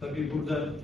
Tabii burada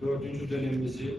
dördüncü dönemimizi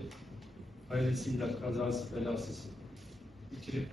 hayırlısıyla kazasız belasız bitirip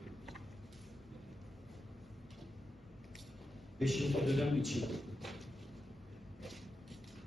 beşinci dönem için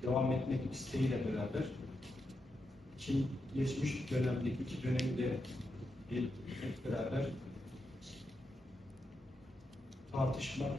devam etmek isteğiyle beraber iki geçmiş dönemdeki iki dönemi de bir hep beraber tartışmak,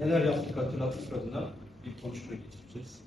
neler yaptık hatırlatmak adına bir konuşma geçireceğiz.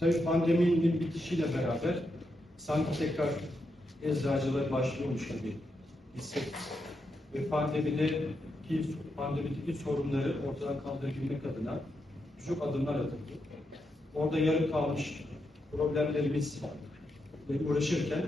Tabii pandeminin bitişiyle beraber sanki tekrar eczacılar başlıyormuş gibi hissettik. Ve pandemide pandemideki sorunları ortadan kaldırabilmek adına birçok adımlar atıldı. Orada yarım kalmış problemlerimizle uğraşırken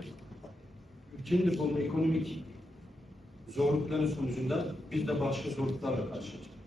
ülkenin de bu ekonomik zorlukların sonucunda biz de başka zorluklarla karşılaştık.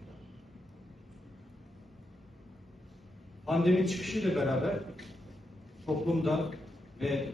Pandemi çıkışıyla beraber toplumda ve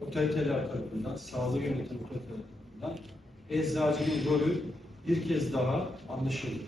otoriteler tarafından, sağlığı yöneten otoriteler tarafından eczacının rolü bir kez daha anlaşıldı.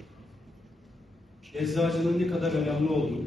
Eczacının ne kadar önemli olduğu,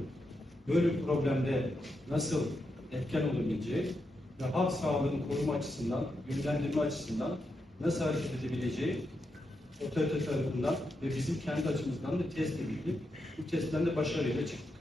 böyle bir problemde nasıl etken olabileceği ve halk sağlığını koruma açısından, yönlendirme açısından nasıl hareket edebileceği otorite tarafından ve bizim kendi açımızdan da test edildi. Bu testten de başarıyla çıktık.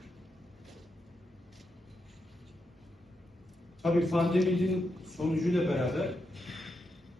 Tabii pandeminin sonucuyla beraber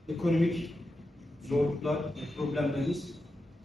ekonomik zorluklar problemlerimiz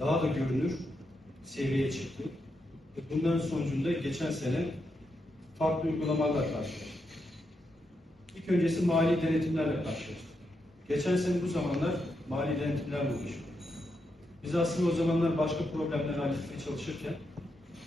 daha da görünür seviyeye çıktı. Bunların sonucunda geçen sene farklı uygulamalarla karşılaştık. İlk öncesi mali denetimlerle karşılaştık. Geçen sene bu zamanlar mali denetimlerle uğraşıyorduk. Biz aslında o zamanlar başka problemleri halletmeye çalışırken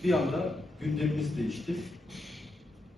bir anda gündemimiz değişti.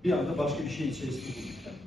Bir anda başka bir şey içerisinde bulduk.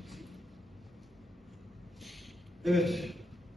Evet,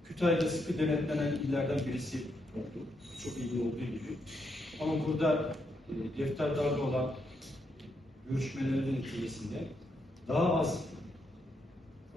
Kütahya'da sıkı denetlenen illerden birisi oldu. Çok iyi olduğu gibi. Ama burada e, defterdarda olan görüşmelerin neticesinde daha az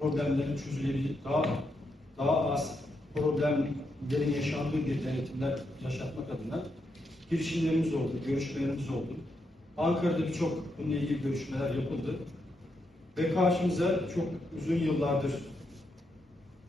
problemlerin çözülebilir, daha daha az problemlerin yaşandığı bir denetimler yaşatmak adına girişimlerimiz oldu, görüşmelerimiz oldu. Ankara'da birçok bununla ilgili görüşmeler yapıldı. Ve karşımıza çok uzun yıllardır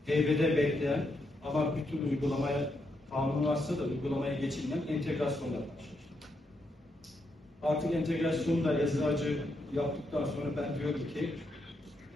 heybede bekleyen ama bir türlü uygulamaya kanun varsa da uygulamaya geçilmeyen entegrasyonlar başladı. Artık entegrasyonu da eczacı yaptıktan sonra ben diyorum ki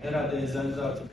herhalde eczacı artık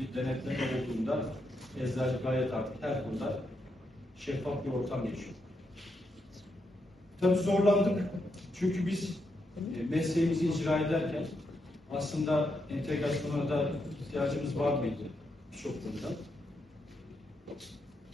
bir denetleme olduğunda eczacı gayet artık her konuda şeffaf bir ortam yaşıyor. Tabii zorlandık. Çünkü biz e, mesleğimizi icra ederken aslında entegrasyona da ihtiyacımız var mıydı birçok konuda?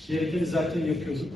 Gerekeni zaten yapıyorduk.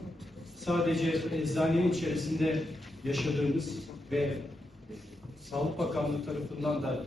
Sadece eczanenin içerisinde yaşadığımız ve Sağlık Bakanlığı tarafından da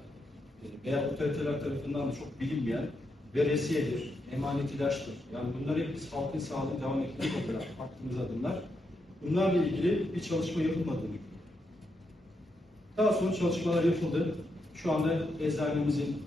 e, veya otoriteler tarafından da çok bilinmeyen veresiyedir, emanet ilaçtır. Yani bunlar hep biz halkın sağlığını devam etmek olarak attığımız adımlar. Bunlarla ilgili bir çalışma yapılmadığını Daha sonra çalışmalar yapıldı. Şu anda eczanemizin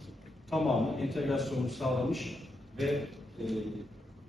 tamamı entegrasyonu sağlamış ve e,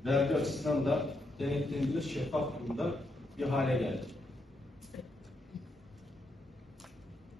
vergi açısından da denetlenebilir, şeffaf durumda bir hale geldi.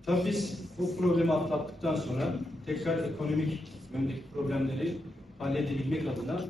Tabii biz bu problemi atlattıktan sonra tekrar ekonomik yöndeki problemleri halledebilmek adına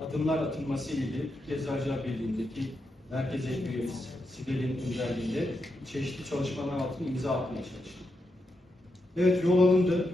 adımlar atılması ile Eczacılar Birliği'ndeki merkez üyemiz Sibel'in önderliğinde çeşitli çalışmalar altında imza atmaya çalıştık. Evet yol alındı.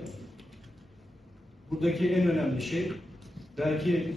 Buradaki en önemli şey belki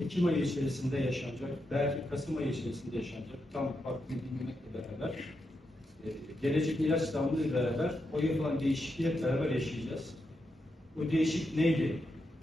Ekim ayı içerisinde yaşanacak, belki Kasım ayı içerisinde yaşanacak tam farklı bilmemekle beraber e, gelecek ilaç zamlı ile beraber o yapılan değişikliği hep beraber yaşayacağız. O değişik neydi?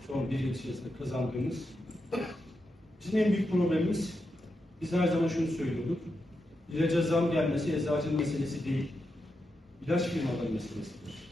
Son bir yıl içerisinde kazandığımız. Bizim en büyük problemimiz, biz her zaman şunu söylüyorduk. İlaca zam gelmesi eczacının meselesi değil. İlaç firmaları meselesidir.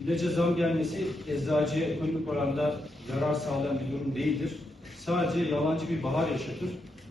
İlaca zam gelmesi eczacıya ekonomik oranda zarar sağlayan bir durum değildir. Sadece yalancı bir bahar yaşatır.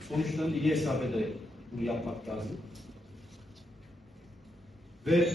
Sonuçlarını iyi hesap ederek bunu yapmak lazım. Ve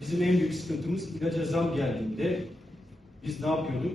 bizim en büyük sıkıntımız ilaca zam geldiğinde biz ne yapıyorduk?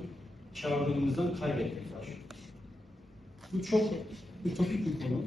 Karlılığımızdan kaybetmek başlıyorduk. Bu çok ütopik bir konu.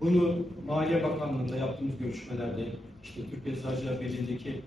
Bunu Maliye Bakanlığı'nda yaptığımız görüşmelerde, işte Türk Eczacılar Birliği'ndeki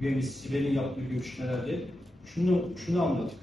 üyemiz Sibel'in yaptığı görüşmelerde şunu şunu anladık.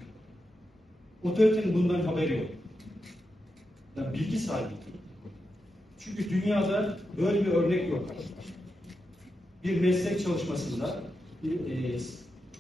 Otoritenin bundan haberi yok. Yani bilgi sahibi. Çünkü dünyada böyle bir örnek yok. Bir meslek çalışmasında bir, e,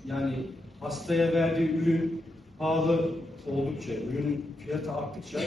yani hastaya verdiği ürün pahalı oldukça, ürünün fiyatı arttıkça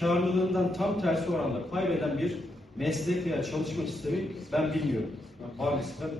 karlılığından tam tersi oranda kaybeden bir meslek veya çalışma sistemi ben bilmiyorum. Yani Paris'ten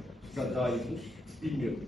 daha iyidir, bilmiyorum.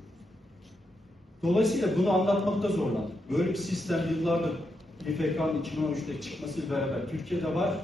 Dolayısıyla bunu anlatmakta zorlandık. Böyle bir sistem yıllardır İFK'nın 2013'te çıkmasıyla beraber Türkiye'de var.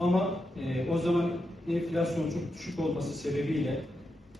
Ama e, o zaman enflasyon çok düşük olması sebebiyle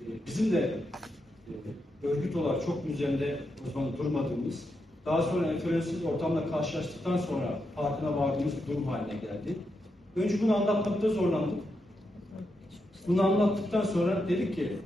e, bizim de e, örgüt olarak çok üzerinde o zaman durmadığımız, daha sonra enflasyonist ortamla karşılaştıktan sonra farkına vardığımız bir durum haline geldi. Önce bunu anlatmakta zorlandık. Bunu anlattıktan sonra dedik ki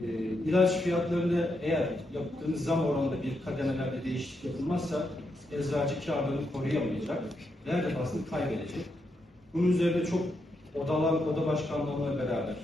e, ilaç fiyatlarında eğer yaptığınız zam oranında bir kademelerde değişiklik yapılmazsa eczacı karlılığını koruyamayacak. Her defasında kaybedecek. Bunun üzerine çok odalar, oda başkanlığımla beraber,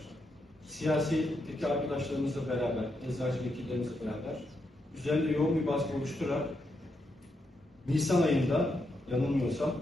siyasi arkadaşlarımızla beraber, eczacı vekillerimizle beraber üzerinde yoğun bir baskı oluşturarak Nisan ayında yanılmıyorsam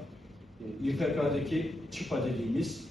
e, İFK'daki çıpa dediğimiz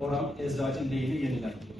oran eczacı lehine yenilendi.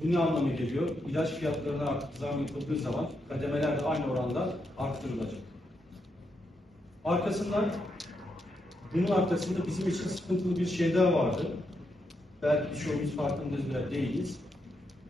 Bu ne anlamı geliyor? İlaç fiyatlarına zam yapıldığı zaman kademeler de aynı oranda arttırılacak. Arkasından bunun arkasında bizim için sıkıntılı bir şey daha vardı. Belki birçoğumuz farkındayız veya değiliz.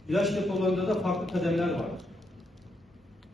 İlaç depolarında da farklı kademeler vardı.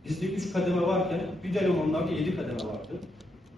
Bizde üç kademe varken bir dönem onlarda yedi kademe vardı.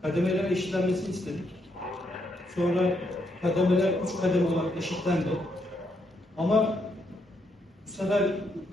Kademeler eşitlenmesini istedik. Sonra kademeler üç kademe olarak eşitlendi. Ama sefer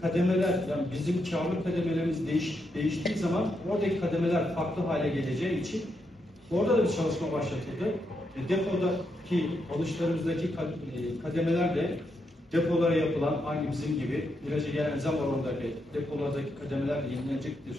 kademeler, yani bizim karlı kademelerimiz değiş, değiştiği zaman oradaki kademeler farklı hale geleceği için orada da bir çalışma başlatıldı. E, depodaki alışlarımızdaki e, kademeler de depolara yapılan aynı bizim gibi ilaca gelen zam oranındaki depolardaki kademeler de yenilenecektir.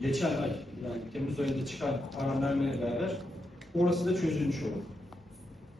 Geçen ay yani Temmuz ayında çıkan kararnameyle beraber orası da çözülmüş olur.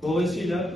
Dolayısıyla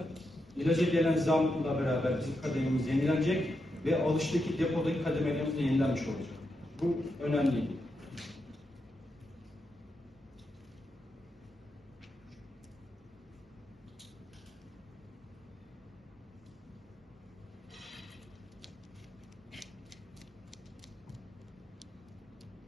ilaca gelen zamla beraber bizim kadememiz yenilenecek ve alıştaki depodaki kademelerimiz de yenilenmiş olacak. Bu önemli.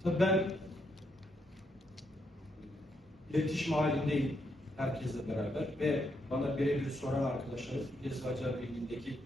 Tabii ben iletişim halindeyim herkesle beraber ve bana birebir soran arkadaşlarım Eczacılar Birliği'ndeki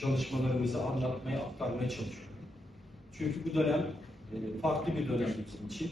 çalışmalarımızı anlatmaya, aktarmaya çalışıyorum. Çünkü bu dönem e, farklı bir dönem bizim için.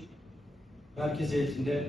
Merkez heyetinde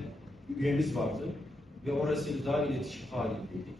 üyemiz vardı ve orasıyla daha iletişim halindeydik.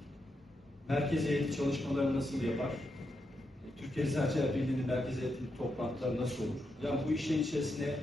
Merkez heyeti çalışmaları nasıl yapar? E, Türkiye Eczacılar Birliği'nin merkez heyetinin toplantıları nasıl olur? Yani bu işin içerisine e,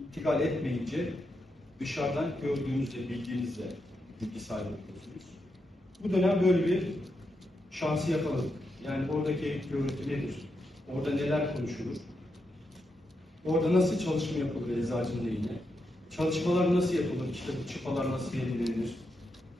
intikal etmeyince dışarıdan gördüğünüzle, bildiğinizle bilgi sahibi oluyorsunuz. Bu dönem böyle bir şansı yakaladık. Yani oradaki görüntü nedir? Orada neler konuşulur? Orada nasıl çalışma yapılır eczacının lehine? Çalışmalar nasıl yapılır? İşte bu çıpalar nasıl yenilenir?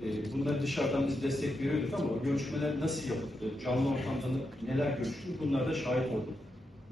Ee, bunları dışarıdan biz destek veriyorduk ama görüşmeler nasıl yapıldı? Canlı ortamda neler görüştük? Bunlara da şahit olduk.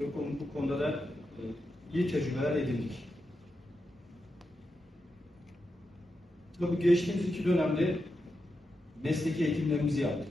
Ve bu konuda da e, iyi tecrübeler edindik. Tabii geçtiğimiz iki dönemde mesleki eğitimlerimizi yaptık.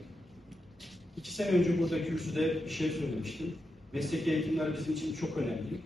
İki sene önce burada kürsüde bir şey söylemiştim. Mesleki eğitimler bizim için çok önemli.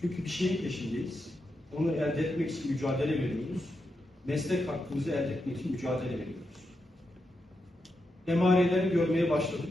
Çünkü bir şeyin peşindeyiz. Onu elde etmek için mücadele veriyoruz. Meslek hakkımızı elde etmek için mücadele veriyoruz. Emareleri görmeye başladık.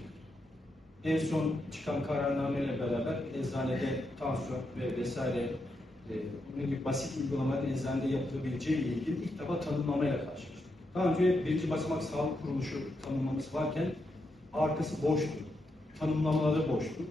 En son çıkan kararnameyle beraber eczanede tansiyon ve vesaire e, bunun gibi basit uygulamaların eczanede yapılabileceği ile ilgili ilk defa tanımlamayla karşılaştık. Daha önce birinci basamak sağlık kuruluşu tanımlaması varken arkası boştu. Tanımlamaları boştu.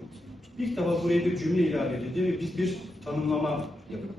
İlk defa buraya bir cümle ilave edildi ve biz bir tanımlama yaptık.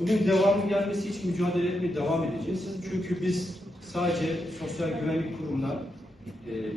Bunun devamı gelmesi için mücadele etmeye devam edeceğiz. Çünkü biz sadece Sosyal Güvenlik Kurumu'na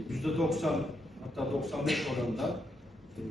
yüzde 90 hatta 95 oranında e,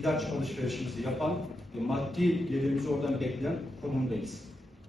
ilaç alışverişimizi yapan ve maddi gelirimizi oradan bekleyen konumdayız.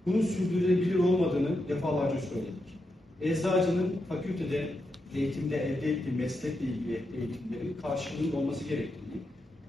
Bunun sürdürülebilir olmadığını defalarca söyledik. Eczacının fakültede eğitimde elde ettiği meslekle ilgili eğitimlerin karşılığının olması gerektiğini,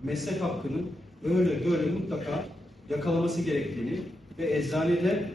meslek hakkının öyle böyle mutlaka yakalaması gerektiğini ve eczanede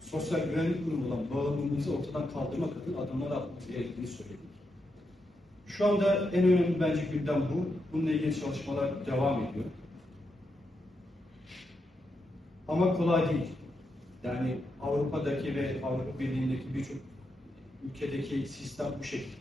sosyal güvenlik kurumu olan bağımlılığımızı ortadan kaldırmak adına adımlar atmamız gerektiğini söyledik. Şu anda en önemli bence gündem bu. Bununla ilgili çalışmalar devam ediyor. Ama kolay değil. Yani Avrupa'daki ve Avrupa Birliği'ndeki birçok ülkedeki sistem bu şekilde.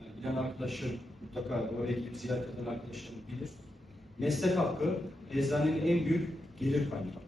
Yani bilen arkadaşlar mutlaka oraya gidip ziyaret eden arkadaşlarım bilir. Meslek hakkı eczanenin en büyük gelir kaynağı.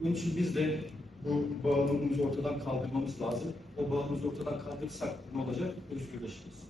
Bunun için biz de bu bağımlılığımızı ortadan kaldırmamız lazım. O bağımlılığımızı ortadan kaldırırsak ne olacak? Özgürleşiriz.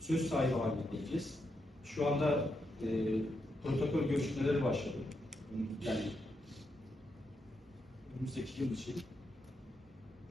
Söz sahibi haline geleceğiz. Şu anda e, protokol görüşmeleri başladı. Yani önümüzdeki yıl için.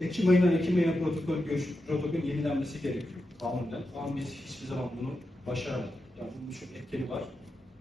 Ekim ayından Ekim ayına protokol görüş, protokol yenilenmesi gerekiyor kanunen. Ama biz hiçbir zaman bunu başaramadık. Yani bunun birçok etkeni var.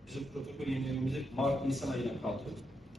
Bizim protokol yenilememizi Mart, Nisan ayına kaldı.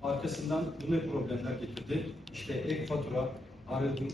Arkasından bu ne problemler getirdi? İşte ek fatura,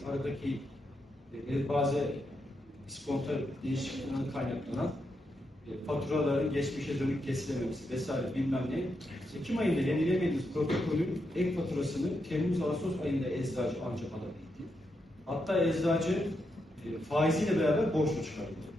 aradaki, e, bazı iskonto değişikliğinden kaynaklanan e, faturaların geçmişe dönük kesilememesi vesaire bilmem ne. Ekim ayında yenilemediğimiz protokolün ek faturasını Temmuz-Ağustos ayında eczacı ancak alabildi. Hatta eczacı e, faiziyle beraber borçlu çıkarıldı.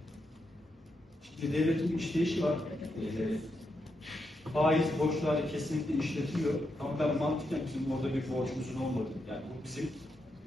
Şimdi devletin işleyişi var. E, faiz borçları kesinlikle işletiliyor. Ama ben mantıken bizim orada bir borcumuzun olmadığı, yani bu bizim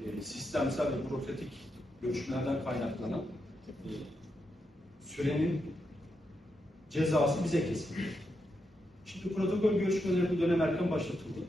e, sistemsel ve bürokratik görüşmelerden kaynaklanan e, sürenin cezası bize kesiliyor. Şimdi protokol görüşmeleri bu dönem erken başlatıldı.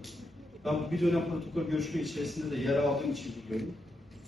Ben bir dönem protokol görüşme içerisinde de yer aldığım için biliyorum.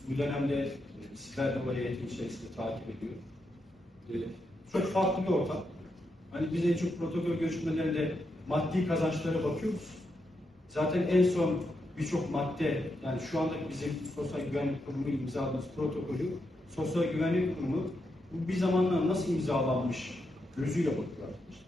Bu dönemde e, Siber Baba eğitim içerisinde takip ediyorum. E, çok farklı bir ortam. Hani biz en çok protokol görüşmelerinde maddi kazançlara bakıyoruz. Zaten en son birçok madde, yani şu anda bizim Sosyal Güvenlik Kurumu imzaladığımız protokolü, Sosyal Güvenlik Kurumu bu bir zamanlar nasıl imzalanmış gözüyle bakıyor arkadaşlar.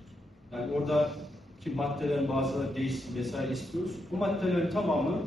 Yani oradaki maddelerin bazıları değişsin vesaire istiyoruz. Bu maddelerin tamamı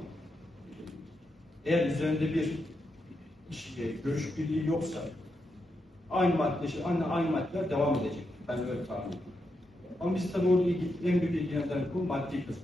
eğer üzerinde bir iş, e, görüş birliği yoksa aynı madde, aynı, aynı maddeler devam edecek. Ben öyle tahmin ediyorum. Ama biz tabii orada ilgi, en büyük ilgilendiren konu maddi kısmı.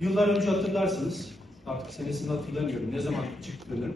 Yıllar önce hatırlarsınız, artık senesini hatırlamıyorum, ne zaman çıktığını.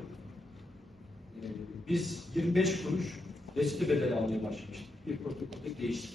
Ee, biz 25 kuruş reçete bedeli almaya başlamıştık. Bir protokolde değişti.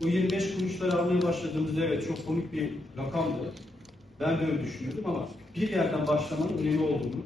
Bu 25 kuruşları almaya başladığımızda evet çok komik bir rakamdı. Ben de öyle düşünüyordum ama bir yerden başlamanın önemli olduğunu,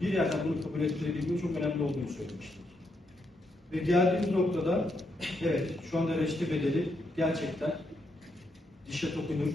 bir yerden bunu kabul ettirebilmenin çok önemli olduğunu söylemiştik. Ve geldiğimiz noktada evet şu anda reçete bedeli gerçekten dişe dokunur,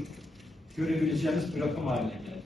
görebileceğimiz bir rakam haline geldi.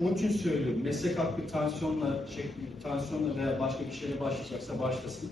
Onun için söylüyorum, meslek hakkı tansiyonla, şekli, tansiyonla veya başka bir şeyle başlayacaksa başlasın.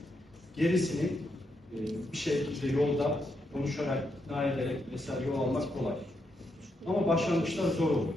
Gerisini e, bir şekilde yolda konuşarak, ikna ederek vesaire yol almak kolay. Ama başlangıçlar zor olur.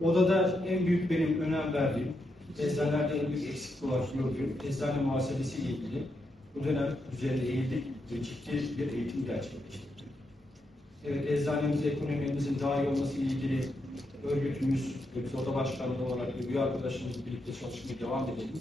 Odada en büyük benim önem verdiğim, eczanelerde en büyük eksik olarak gördüğüm eczane muhasebesi ile ilgili bu dönem üzerine eğildik ve ciddi bir eğitim gerçekleştirdik. Evet, eczanemiz, ekonomimizin daha iyi olması ile ilgili örgütümüz ve oda başkanlığı olarak ve üye arkadaşlarımızla birlikte çalışmaya devam edelim.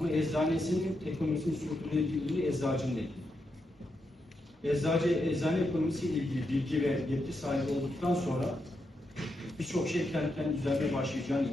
Ama eczanesinin ekonomisinin sürdürülebilirliği eczacının ilgili. Eczacı, eczane ekonomisi ile ilgili bilgi ve yetki sahibi olduktan sonra birçok şey kendi kendine düzelmeye başlayacağını.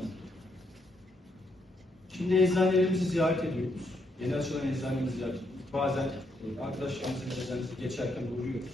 Şimdi eczanelerimizi ziyaret ediyoruz. Yeni açılan eczanemizi ziyaret ediyoruz. Bazen e, arkadaşlarımızın eczanesi geçerken uğruyoruz.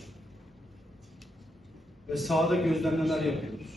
Ve sahada gözlemlemeler yapıyoruz.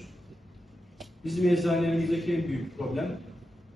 Bizim eczanelerimizdeki en büyük problem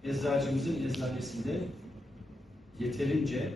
eczacımızın eczanesinde yeterince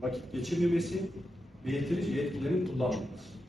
vakit geçirmemesi ve yeterince yetkilerini kullanmaması.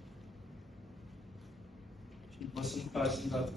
Basın karşısında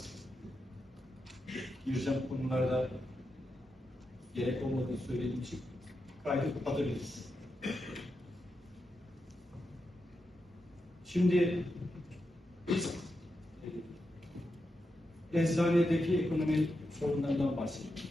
gireceğim konularda gerek olmadığını söylediğim için kaydı kapatabiliriz. Şimdi biz e, eczanedeki ekonomi sorunlarından bahsediyoruz.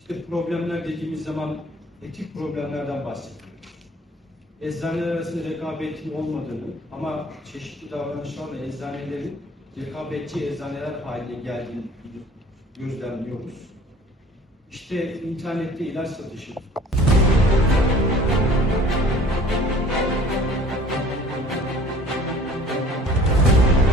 İşte problemler dediğimiz zaman etik problemlerden bahsediyoruz. Eczaneler arasında rekabetin olmadığını ama çeşitli davranışlarla eczanelerin rekabetçi eczaneler haline geldiğini gözlemliyoruz. İşte internette ilaç satışı